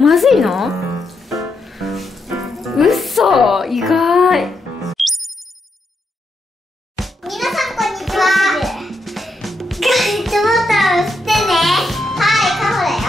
まずいの？嘘意外皆さんこんにちは。ガイトモーターをしてね。はい、カホだよ。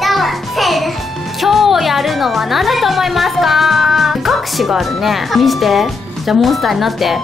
どうも、セイです。今日やるのは何だと思いますか？目隠しがあるね見してじゃあモンスターになって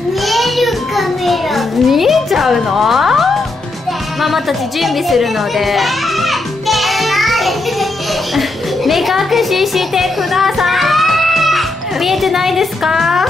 見えるカメラ。見えちゃうの？ママたち準備するので。目隠ししてください。見えてないですか？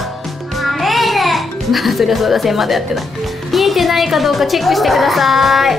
まあそりゃそうだせまだやってない。見えてないかどうかチェックしてください。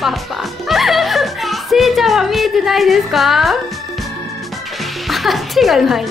パパ。せいちゃんは見えてないですか？あ手がない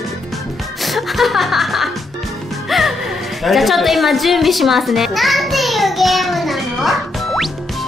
じゃあちょっと今準備しますね。なんていうゲームなの？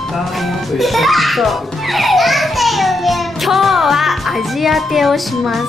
そうなんていうゲーム？今日はアジア手をします。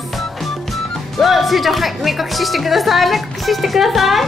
うわちゃんはい目隠ししてください。目隠ししてください。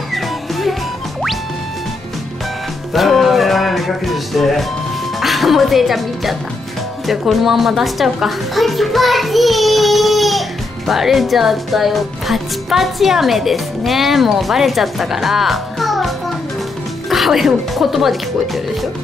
ダメダメダメ目隠しして。あもうせいちゃん見ちゃった。じゃあこのまんま出しちゃおうか。パチパチ。バレちゃったよ。パチパチ飴ですね。もうバレちゃったから。顔わかんない。顔でも言葉で聞こえてるでしょ？違うパ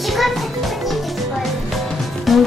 チパチって聞こえる。本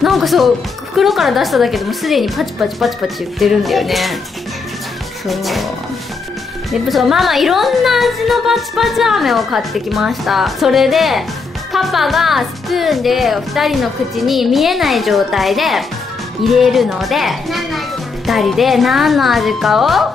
当？なんかそう袋から出しただけでもすでにパチパチパチパチ言ってるんだよね。そう。でそうママいろんな味のパチパチ飴を買ってきました。それでパパがスプーンで2人の口に見えない状態で入れるので何の味なの？2人で何の味かを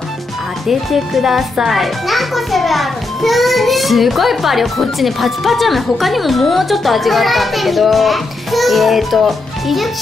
当ててください。何個種類あるの？すごいいっぱいあるよこっちねパチパチ飴他にももうちょっと味があったんだけど。えーと10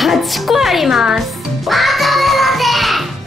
1個あります。バ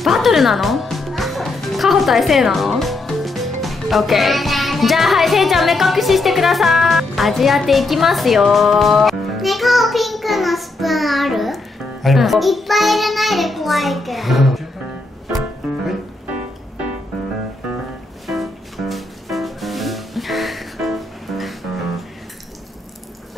バトルなの？カホ対セイなの？?OK じゃあはいせいちゃん目隠ししてください味当ていきますよ。ね顔ピンクのスプーンある？いっあります、ぱい入れないで怖いけど。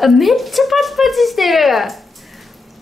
めっちゃパチパチしてる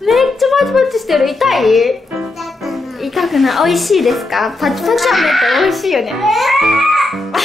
めっちゃパチパチしてる痛い？痛くない美味しいですか？パチパチ飴って美味しいよねぶどう。全部持った。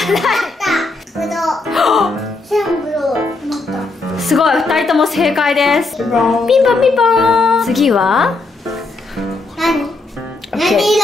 すごい2人とも正解ですピンポンピンポン次は何？何色？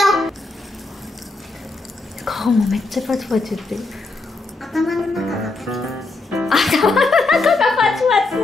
顔もめっちゃパチパチ言ってる頭の中がパチパチ。頭の中がパチパチする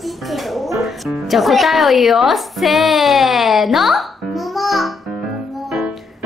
じてる。じゃあ答えを言うよせーの桃。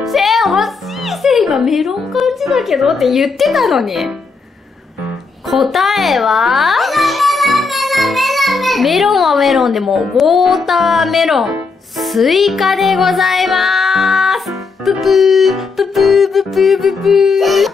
せー今メロン感じだけどって言ってたのに。答えは？メロンはメロンでもウォーターメロン。スイカでございます。ププーププーププーププー。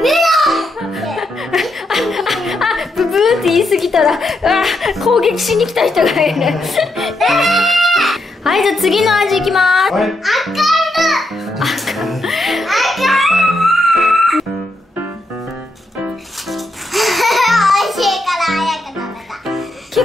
メロあブブーって言い過ぎたらあ攻撃しに来た人がいる。はいじゃあ次の味いきます。はい。ン。赤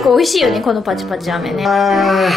構美味しいよねこのパチパチ飴ね。は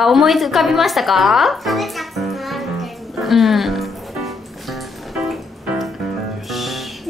あ思い浮かびましたか？食べたことある。うん。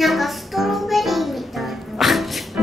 なんかストロベリーみたいな。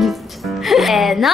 せーのス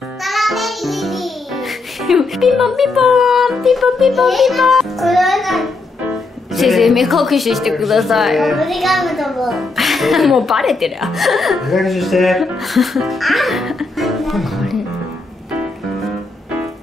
トロベリー。ピンポンピンポーンピンポンピンポンピンポン。これは先生目隠ししてください。何？バブルガムとも。もうバレてる。よ目隠しして。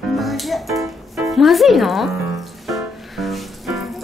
まず。まずいの？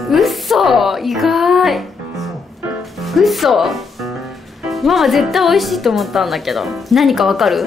嘘意外。嘘。ママ絶対美味しいと思ったんだけど。何かわかる？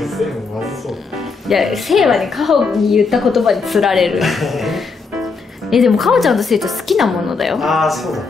なんか線もまずそういやせいはねカホに言った言葉につられる。えでもかおちゃんとせいちゃん好きなものだよ。ああそうだね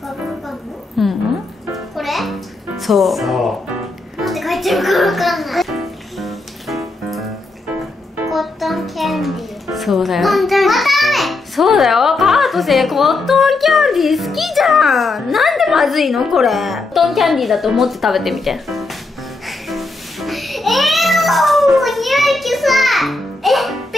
バブルガムうん。これ？そそなんて書いてるかわかんない。コットンキャンディー。うそうだよ。またそうだよ。カートせいコットンキャンディー好きじゃん。なんでまずいの？これ。コットンキャンディーだと思って食べてみて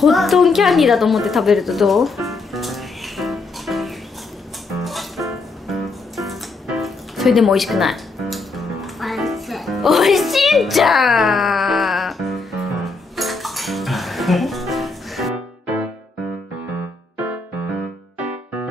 コットンキャンディーだと思って食べるとどう？それでも美味しくない？美味しいんじゃん！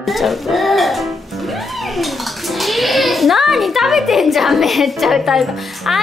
ちゃうと何食べてんじゃん？めっちゃ歌いは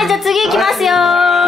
いじゃあ次いきますよ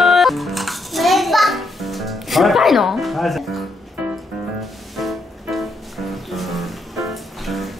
酸っぱいの？はい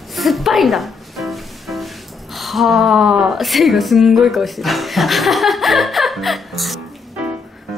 酸っぱいんだ。はあせいがすんごい顔してる。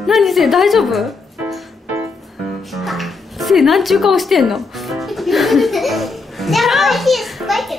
何せい大丈夫？せいなんちゅう顔してんの？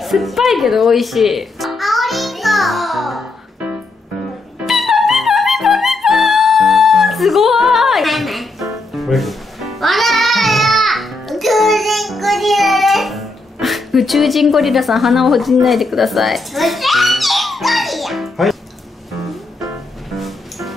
酸っぱいけど。美味しい。青りんごすごーい宇宙人ゴリラです。宇宙人ゴリラさん鼻をほじんないでください。宇宙人ゴリラ。はい。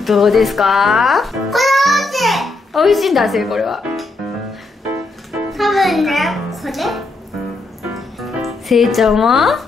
どうですか？この美味しい。んだせいこれは。多分ねこれ。せいちゃんは？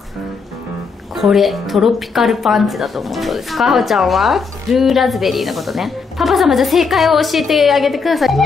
これトロピカルパンチだと思う。そうですか？ほちゃんは？ブルーラズベリーのことねパパ様じゃあ正解を教えてあげてください。肩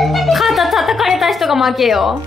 叩かれた人が負けよ。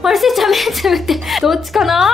ほらせいちゃん目つぶって。どっちかな？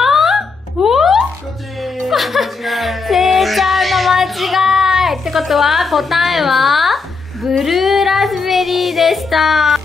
お？せいちゃんの間違い。ってことは答えはブルーラズベリーでした。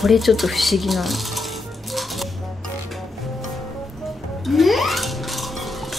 これちょっと不思議なの。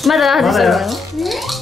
まだ外したの？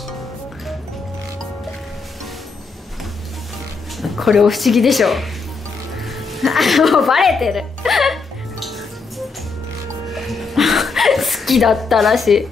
これお不思議でしょ。あ もうバレてる。好きだったらしい。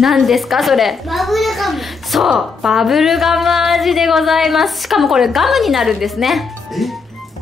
何ですかそれ？バブルガム。そう。バブルガム味でございます。しかもこれガムになるんですね。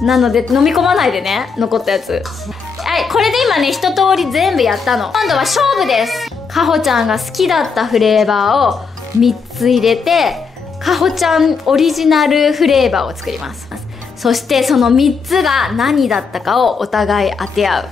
え？なので飲み込まないでね。残ったやつ。はい。これで今ね一通り全部やったの。今度は勝負です。かほちゃんが好きだったフレーバーを3つ入れてかほちゃんオリジナルフレーバーを作ります。そしてその3つが何だったかをお互い当て合う。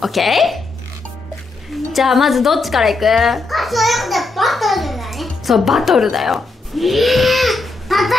OK? じゃあまずどっちからいく？あそうバトルだね。そうバトルだよ。バトルだね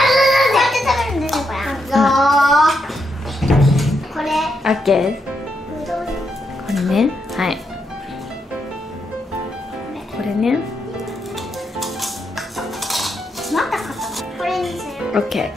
やって食べるんだねこれあこれ OK これね。はい。これねれにする OK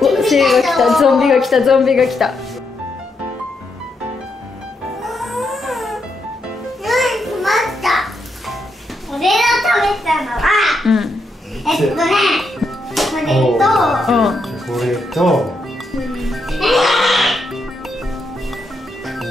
おセイが来た。ゾンビが来た。ゾンビが来た。うん待った。俺が食べたのはうん。えっとねこれとうん。これと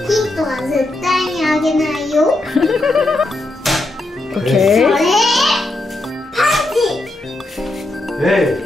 ヒントは絶対にあげないよ OK これパンチえ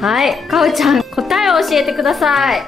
はいかおちゃん答えを教えてください。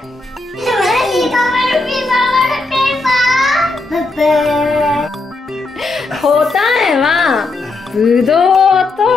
答えはぶどうと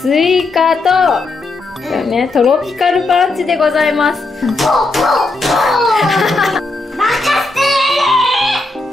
スイカとだねトロピカルパンチでございます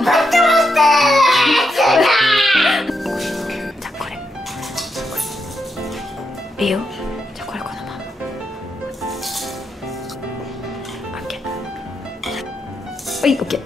じゃあこれ。いいよ。じゃあこれこのまま。OK はい OK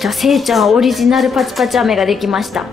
じゃあせいちゃんオリジナルパチパチ飴ができました。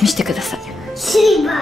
見せてください。シルバー。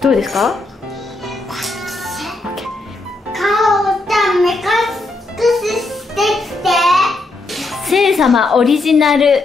どうですか？隠ししてきてせい様オリジナル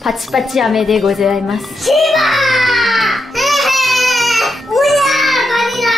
パチパチ飴でございます。シバー!うわーバニラ!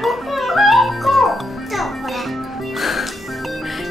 ーこうじゃあこれ。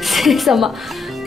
せい様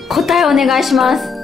答えお願いします。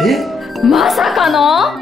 えまさかの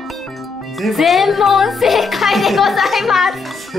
全問正解でございます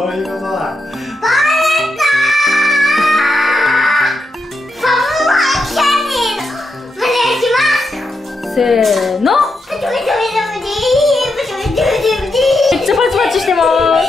そういうことだバレたーお願いしますせーの。めっちゃパチパチしてます。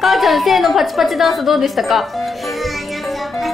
母ちゃんせーのパチパチダンスどうでしたか？パ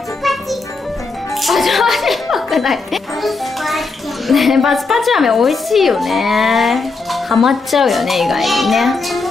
チパチ。っぽくないねパチパチ飴美味しいよね。ハマっちゃうよね意外にね。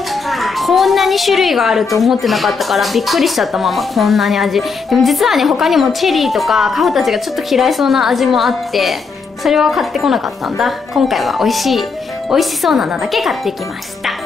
こんなに種類があると思ってなかったからびっくりしちゃったママ。こんなに味。でも実はね他にもチェリーとかカホたちがちょっと嫌いそうな味もあってそれは買ってこなかったんだ。今回は美味しい美味しそうなのだけ買ってきました。バイ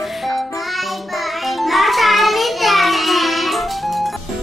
バイ。また見て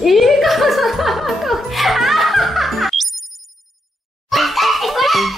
ねいいかこ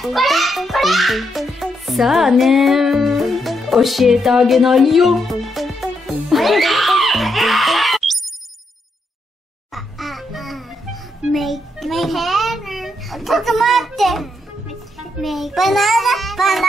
れこれさあね教えてあげないよメイクメイヘルちょっと待ってメイバナナバナナ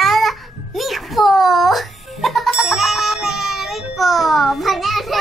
ミッポーバナナミッポーバナナミッポ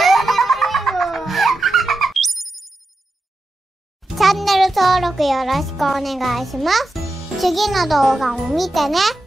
ーチャンネル登録よろしくお願いします。次の動画も見てね。